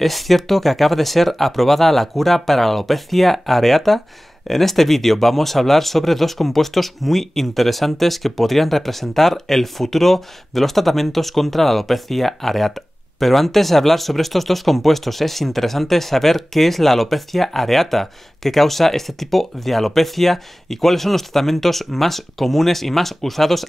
¿Es cierto que acaba de ser aprobada la cura para la alopecia areata? En este vídeo vamos a hablar sobre dos compuestos muy interesantes que podrían representar el futuro de los tratamientos contra la alopecia areata. Pero antes de hablar sobre estos dos compuestos es interesante saber qué es la alopecia areata, qué causa este tipo de alopecia y cuáles son los tratamientos más comunes y más usados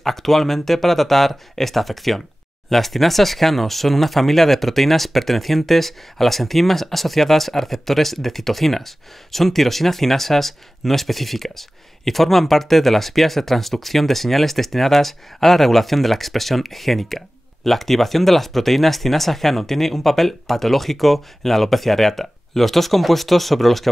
actualmente para tratar esta afección. Las cinasas Jano son una familia de proteínas pertenecientes a las enzimas asociadas a receptores de citocinas. Son tirosina cinasas no específicas y forman parte de las vías de transducción de señales destinadas a la regulación de la expresión génica. La activación de las proteínas cinasa Jano tiene un papel patológico en la alopecia areata. Los dos compuestos sobre los que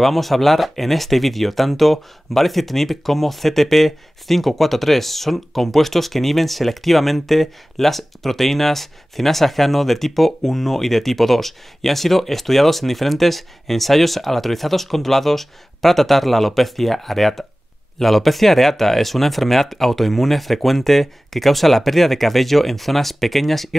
vamos a hablar en este vídeo, tanto baricitinib como CTP543, son compuestos que inhiben selectivamente las proteínas cinasajano de tipo 1 y de tipo 2 y han sido estudiados en diferentes ensayos aleatorizados controlados para tratar la alopecia areata. La alopecia areata es una enfermedad autoinmune frecuente que causa la pérdida de cabello en zonas pequeñas y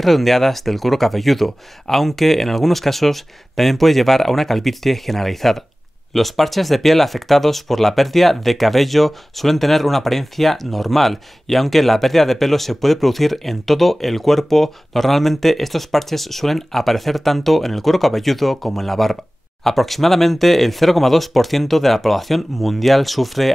redondeadas del cuero cabelludo, aunque en algunos casos también puede llevar a una calvicie generalizada. Los parches de piel afectados por la pérdida de cabello suelen tener una apariencia normal, y aunque la pérdida de pelo se puede producir en todo el cuerpo, normalmente estos parches suelen aparecer tanto en el cuero cabelludo como en la barba. Aproximadamente el 0,2% de la población mundial sufre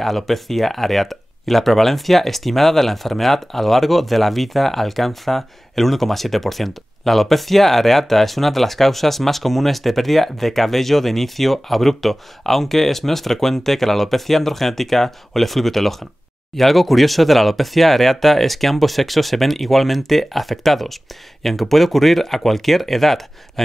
alopecia areata y la prevalencia estimada de la enfermedad a lo largo de la vida alcanza el 1,7%. La alopecia areata es una de las causas más comunes de pérdida de cabello de inicio abrupto, aunque es menos frecuente que la alopecia androgenética o el efluvio telógeno. Y algo curioso de la alopecia areata es que ambos sexos se ven igualmente afectados, y aunque puede ocurrir a cualquier edad, la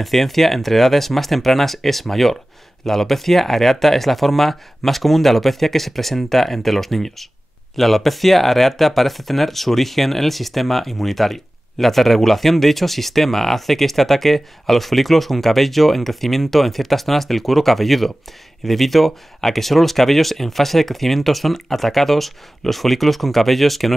incidencia entre edades más tempranas es mayor. La alopecia areata es la forma más común de alopecia que se presenta entre los niños. La alopecia areata parece tener su origen en el sistema inmunitario. La desregulación de dicho sistema hace que este ataque a los folículos con cabello en crecimiento en ciertas zonas del cuero cabelludo, debido a que solo los cabellos en fase de crecimiento son atacados, los folículos con cabellos que no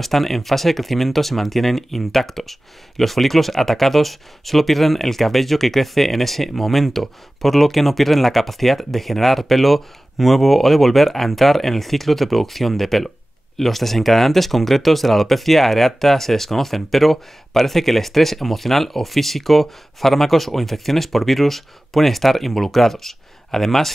están en fase de crecimiento se mantienen intactos. Los folículos atacados solo pierden el cabello que crece en ese momento, por lo que no pierden la capacidad de generar pelo nuevo o de volver a entrar en el ciclo de producción de pelo. Los desencadenantes concretos de la alopecia areata se desconocen, pero parece que el estrés emocional o físico, fármacos o infecciones por virus pueden estar involucrados. Además,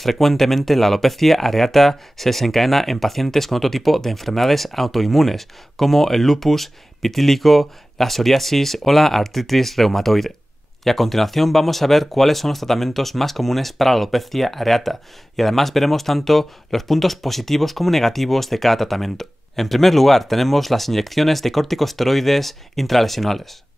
frecuentemente la alopecia areata se desencadena en pacientes con otro tipo de enfermedades autoinmunes, como el lupus, vitílico, la psoriasis o la artritis reumatoide. Y a continuación vamos a ver cuáles son los tratamientos más comunes para la alopecia areata, y además veremos tanto los puntos positivos como negativos de cada tratamiento. En primer lugar, tenemos las inyecciones de corticosteroides intralesionales.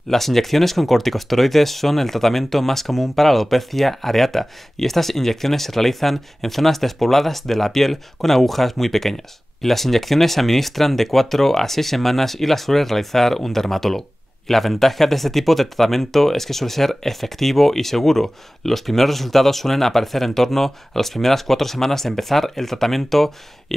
Las inyecciones con corticosteroides son el tratamiento más común para la alopecia areata y estas inyecciones se realizan en zonas despobladas de la piel con agujas muy pequeñas. Las inyecciones se administran de 4 a 6 semanas y las suele realizar un dermatólogo. Y la ventaja de este tipo de tratamiento es que suele ser efectivo y seguro. Los primeros resultados suelen aparecer en torno a las primeras cuatro semanas de empezar el tratamiento y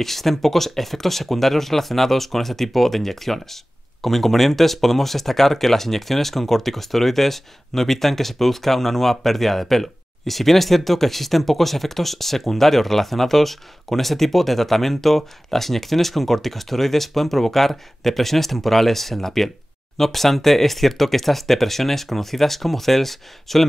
existen pocos efectos secundarios relacionados con este tipo de inyecciones. Como inconvenientes podemos destacar que las inyecciones con corticosteroides no evitan que se produzca una nueva pérdida de pelo. Y si bien es cierto que existen pocos efectos secundarios relacionados con este tipo de tratamiento, las inyecciones con corticosteroides pueden provocar depresiones temporales en la piel. No obstante, es cierto que estas depresiones conocidas como CELS suelen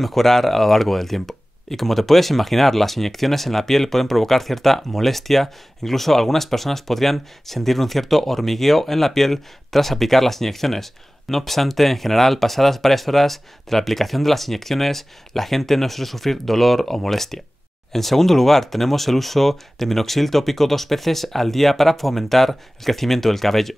mejorar a lo largo del tiempo. Y como te puedes imaginar, las inyecciones en la piel pueden provocar cierta molestia, incluso algunas personas podrían sentir un cierto hormigueo en la piel tras aplicar las inyecciones. No obstante, en general, pasadas varias horas de la aplicación de las inyecciones, la gente no suele sufrir dolor o molestia. En segundo lugar, tenemos el uso de minoxil tópico dos veces al día para fomentar el crecimiento del cabello.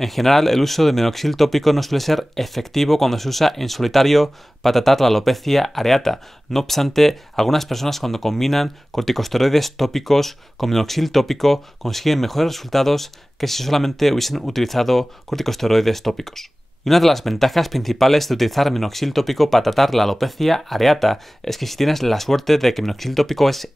En general, el uso de minoxil tópico no suele ser efectivo cuando se usa en solitario para tratar la alopecia areata. No obstante, algunas personas cuando combinan corticosteroides tópicos con minoxil tópico consiguen mejores resultados que si solamente hubiesen utilizado corticosteroides tópicos. Y una de las ventajas principales de utilizar minoxil tópico para tratar la alopecia areata es que si tienes la suerte de que minoxil tópico es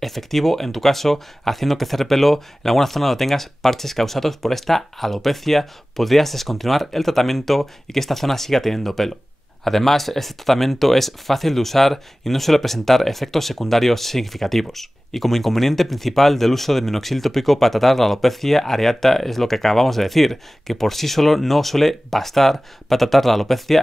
efectivo en tu caso, haciendo crecer pelo en alguna zona donde tengas parches causados por esta alopecia, podrías descontinuar el tratamiento y que esta zona siga teniendo pelo. Además, este tratamiento es fácil de usar y no suele presentar efectos secundarios significativos. Y como inconveniente principal del uso de minoxidil tópico para tratar la alopecia areata es lo que acabamos de decir, que por sí solo no suele bastar para tratar la alopecia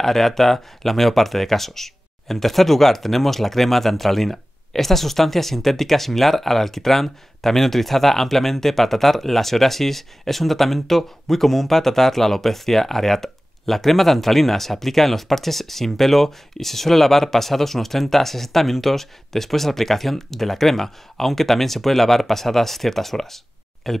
areata la mayor parte de casos. En tercer lugar tenemos la crema de antralina. Esta sustancia sintética similar al alquitrán, también utilizada ampliamente para tratar la psoriasis, es un tratamiento muy común para tratar la alopecia areata. La crema de antralina se aplica en los parches sin pelo y se suele lavar pasados unos 30 a 60 minutos después de la aplicación de la crema, aunque también se puede lavar pasadas ciertas horas. El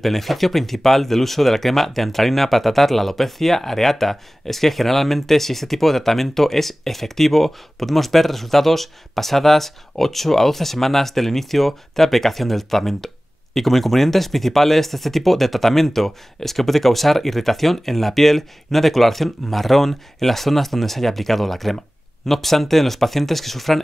beneficio principal del uso de la crema de antralina para tratar la alopecia areata es que generalmente si este tipo de tratamiento es efectivo podemos ver resultados pasadas 8 a 12 semanas del inicio de la aplicación del tratamiento. Y como inconvenientes principales de este tipo de tratamiento es que puede causar irritación en la piel y una decoloración marrón en las zonas donde se haya aplicado la crema. No obstante, en los pacientes que sufran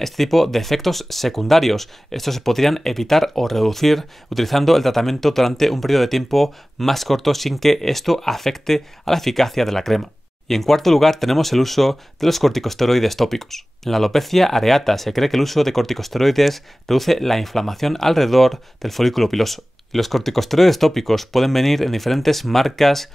este tipo de efectos secundarios, estos se podrían evitar o reducir utilizando el tratamiento durante un periodo de tiempo más corto sin que esto afecte a la eficacia de la crema. Y en cuarto lugar tenemos el uso de los corticosteroides tópicos. En la alopecia areata se cree que el uso de corticosteroides reduce la inflamación alrededor del folículo piloso. los corticosteroides tópicos pueden venir en diferentes marcas,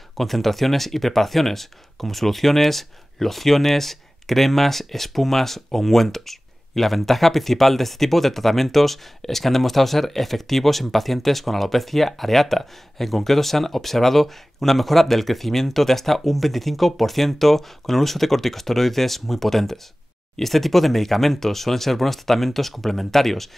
concentraciones y preparaciones, como soluciones, lociones, cremas, espumas o ungüentos. Y la ventaja principal de este tipo de tratamientos es que han demostrado ser efectivos en pacientes con alopecia areata. En concreto se han observado una mejora del crecimiento de hasta un 25% con el uso de corticosteroides muy potentes. Y este tipo de medicamentos suelen ser buenos tratamientos complementarios,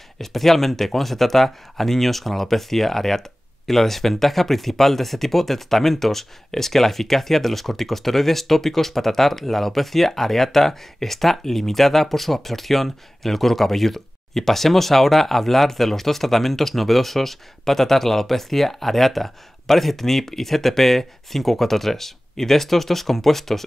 especialmente cuando se trata a niños con alopecia areata. Y la desventaja principal de este tipo de tratamientos es que la eficacia de los corticosteroides tópicos para tratar la alopecia areata está limitada por su absorción en el cuero cabelludo. Y pasemos ahora a hablar de los dos tratamientos novedosos para tratar la alopecia areata, baricitinib y CTP 543. Y de estos dos compuestos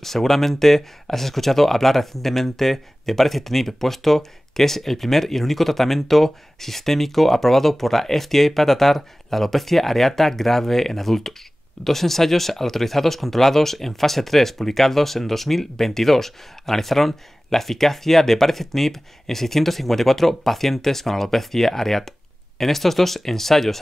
seguramente has escuchado hablar recientemente de baricitinib, puesto que es el primer y el único tratamiento sistémico aprobado por la FDA para tratar la alopecia areata grave en adultos. Dos ensayos autorizados controlados en fase 3 publicados en 2022 analizaron la eficacia de baricitinib en 654 pacientes con alopecia areata. En estos dos ensayos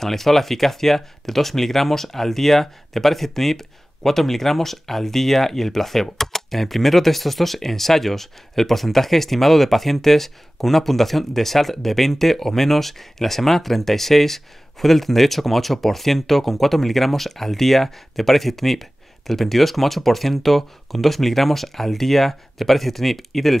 analizó la eficacia de 2 miligramos al día de baricitinib 4 miligramos al día y el placebo. En el primero de estos dos ensayos, el porcentaje estimado de pacientes con una puntuación de SALT de 20 o menos en la semana 36 fue del 38,8% con 4 miligramos al día de paricitinib del 22,8% con 2 miligramos al día de paricitinib y del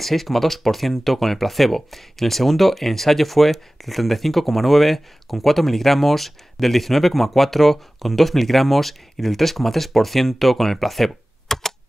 6,2% con el placebo. en el segundo ensayo fue del 35,9% con 4 miligramos, del 19,4% con 2 miligramos y del 3,3% con el placebo.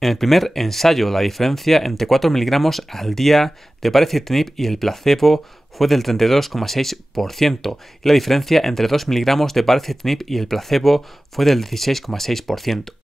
En el primer ensayo, la diferencia entre 4 miligramos al día de paricitinib y el placebo fue del 32,6% y la diferencia entre 2 miligramos de paricitinib y el placebo fue del 16,6%.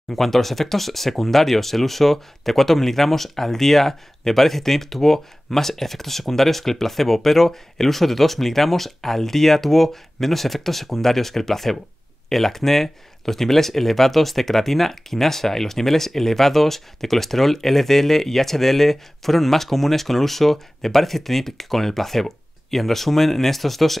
En cuanto a los efectos secundarios, el uso de 4 miligramos al día de baricitinib tuvo más efectos secundarios que el placebo, pero el uso de 2 miligramos al día tuvo menos efectos secundarios que el placebo. El acné, los niveles elevados de creatina quinasa y los niveles elevados de colesterol LDL y HDL fueron más comunes con el uso de baricitinib que con el placebo. Y en resumen, en estos dos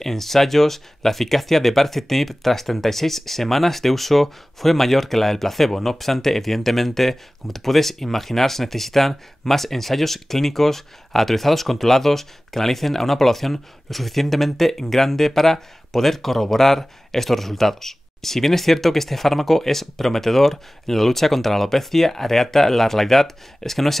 ensayos, la eficacia de baricitinib tras 36 semanas de uso fue mayor que la del placebo. No obstante, evidentemente, como te puedes imaginar, se necesitan más ensayos clínicos autorizados controlados que analicen a una población lo suficientemente grande para poder corroborar estos resultados. Si bien es cierto que este fármaco es prometedor en la lucha contra la alopecia areata, la realidad es que no es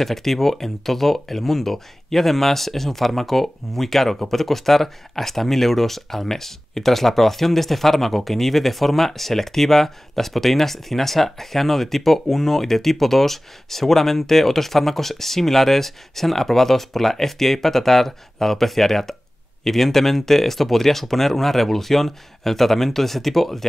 efectivo en todo el mundo y además es un fármaco muy caro que puede costar hasta 1000 euros al mes. Y tras la aprobación de este fármaco que inhibe de forma selectiva las proteínas cinasa gano de tipo 1 y de tipo 2, seguramente otros fármacos similares sean aprobados por la FDA para tratar la alopecia areata. Evidentemente, esto podría suponer una revolución en el tratamiento de este tipo de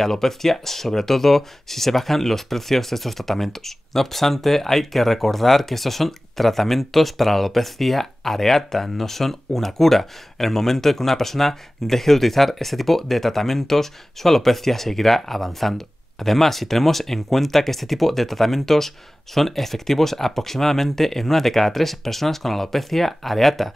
alopecia, sobre todo si se bajan los precios de estos tratamientos. No obstante, hay que recordar que estos son tratamientos para la alopecia areata, no son una cura. En el momento en que una persona deje de utilizar este tipo de tratamientos, su alopecia seguirá avanzando. Además, si tenemos en cuenta que este tipo de tratamientos son efectivos aproximadamente en una de cada tres personas con alopecia areata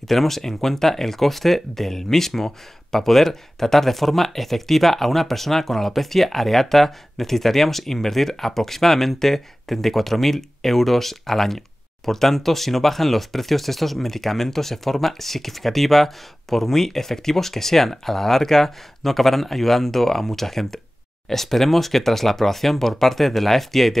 y tenemos en cuenta el coste del mismo, para poder tratar de forma efectiva a una persona con alopecia areata necesitaríamos invertir aproximadamente 34.000 euros al año. Por tanto, si no bajan los precios de estos medicamentos de forma significativa, por muy efectivos que sean, a la larga no acabarán ayudando a mucha gente. Esperemos que tras la aprobación por parte de la FDA de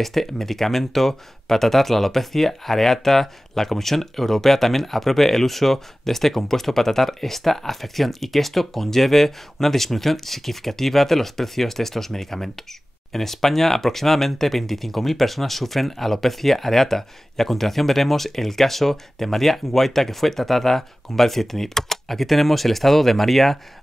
este medicamento para tratar la alopecia areata, la Comisión Europea también apruebe el uso de este compuesto para tratar esta afección y que esto conlleve una disminución significativa de los precios de estos medicamentos. En España, aproximadamente 25.000 personas sufren alopecia areata y a continuación veremos el caso de María Guaita que fue tratada con baricitinib. Aquí tenemos el estado de María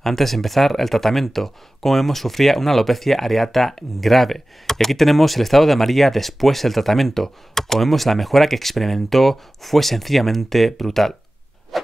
antes de empezar el tratamiento. Como vemos, sufría una alopecia areata grave. Y aquí tenemos el estado de María después del tratamiento. Como vemos, la mejora que experimentó fue sencillamente brutal.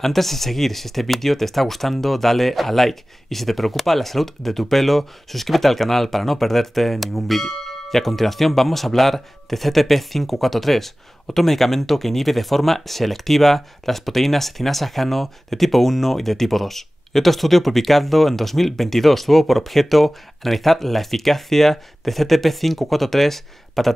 Antes de seguir, si este vídeo te está gustando, dale a like. Y si te preocupa la salud de tu pelo, suscríbete al canal para no perderte ningún vídeo. Y a continuación vamos a hablar de CTP543, otro medicamento que inhibe de forma selectiva las proteínas cinasa-jano de tipo 1 y de tipo 2. Y otro estudio publicado en 2022 tuvo por objeto analizar la eficacia de CTP543 para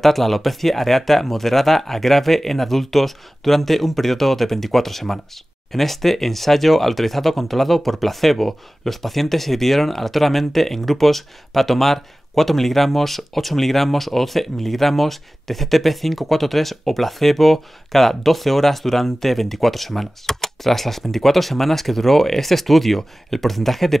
tratar la alopecia areata moderada a grave en adultos durante un periodo de 24 semanas. En este ensayo autorizado controlado por placebo, los pacientes se dividieron aleatoriamente en grupos para tomar 4 miligramos, 8 miligramos o 12 miligramos de CTP543 o placebo cada 12 horas durante 24 semanas. Tras las 24 semanas que duró este estudio, el porcentaje de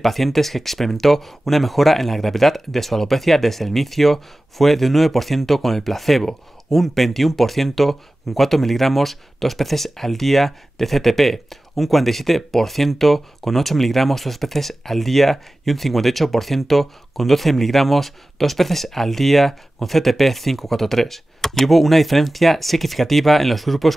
pacientes que experimentó una mejora en la gravedad de su alopecia desde el inicio fue de un 9% con el placebo, un 21% con 4 miligramos dos veces al día de CTP, un 47% con 8 miligramos dos veces al día y un 58% con 12 miligramos dos veces al día con CTP543. Y hubo una diferencia significativa en los grupos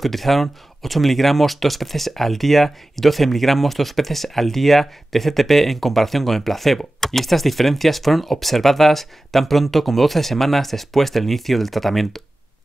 que utilizaron 8 miligramos dos veces al día y 12 miligramos dos veces al día de CTP en comparación con el placebo. Y estas diferencias fueron observadas tan pronto como 12 semanas después del inicio del tratamiento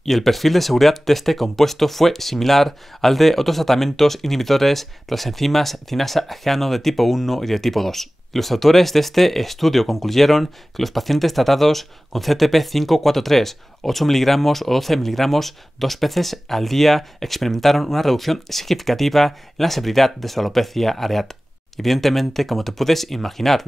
y el perfil de seguridad de este compuesto fue similar al de otros tratamientos inhibidores de las enzimas cinasa geano de tipo 1 y de tipo 2. Los autores de este estudio concluyeron que los pacientes tratados con CTP543, 8 miligramos o 12 miligramos dos veces al día experimentaron una reducción significativa en la severidad de su alopecia areata. Evidentemente, como te puedes imaginar,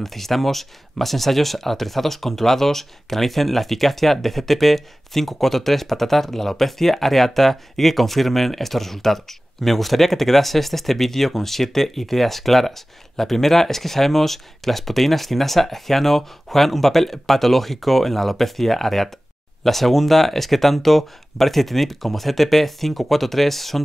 necesitamos más ensayos autorizados controlados que analicen la eficacia de CTP543 para tratar la alopecia areata y que confirmen estos resultados. Me gustaría que te quedases de este vídeo con 7 ideas claras. La primera es que sabemos que las proteínas cinasa geano juegan un papel patológico en la alopecia areata. La segunda es que tanto baricitinib como CTP543 son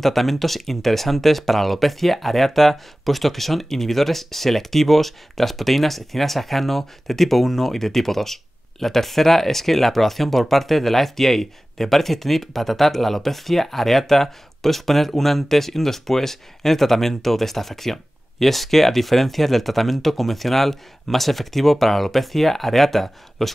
tratamientos interesantes para la alopecia areata, puesto que son inhibidores selectivos de las proteínas cinasa-jano de tipo 1 y de tipo 2. La tercera es que la aprobación por parte de la FDA de baricitinib para tratar la alopecia areata puede suponer un antes y un después en el tratamiento de esta afección y es que, a diferencia del tratamiento convencional más efectivo para la alopecia areata, los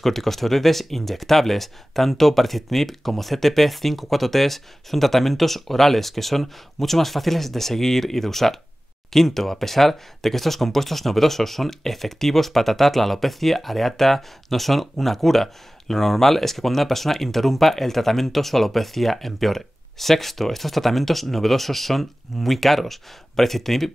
corticosteroides inyectables, tanto paricitinib como CTP543, son tratamientos orales que son mucho más fáciles de seguir y de usar. Quinto, a pesar de que estos compuestos novedosos son efectivos para tratar la alopecia areata, no son una cura. Lo normal es que cuando una persona interrumpa el tratamiento su alopecia empeore. Sexto, estos tratamientos novedosos son muy caros. Baricitinib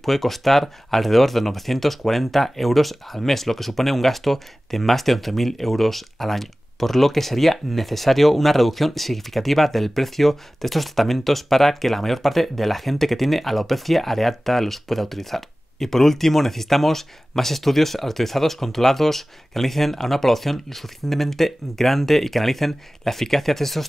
puede costar alrededor de 940 euros al mes, lo que supone un gasto de más de 11.000 euros al año. Por lo que sería necesario una reducción significativa del precio de estos tratamientos para que la mayor parte de la gente que tiene alopecia areata los pueda utilizar. Y por último, necesitamos más estudios autorizados controlados que analicen a una población lo suficientemente grande y que analicen la eficacia de estos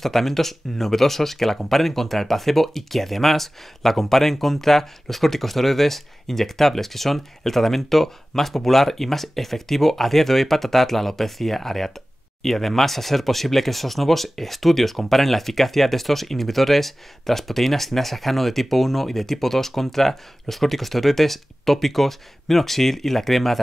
tratamientos novedosos, que la comparen contra el placebo y que además la comparen contra los corticosteroides inyectables, que son el tratamiento más popular y más efectivo a día de hoy para tratar la alopecia areata y además a ser posible que esos nuevos estudios comparen la eficacia de estos inhibidores de las proteínas cinasa-jano de tipo 1 y de tipo 2 contra los corticosteroides tópicos, minoxidil y la crema de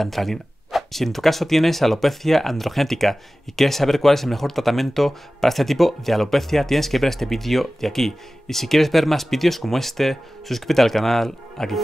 antralina. Si en tu caso tienes alopecia androgénica y quieres saber cuál es el mejor tratamiento para este tipo de alopecia, tienes que ver este vídeo de aquí. Y si quieres ver más vídeos como este, suscríbete al canal aquí.